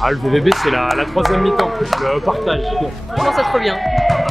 Ah, le VVB, c'est la, la troisième mi-temps, le partage. Comment ça trop bien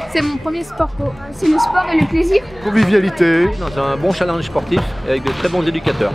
C'est mon premier sport. C'est le sport et le plaisir. Convivialité. Dans un bon challenge sportif avec de très bons éducateurs.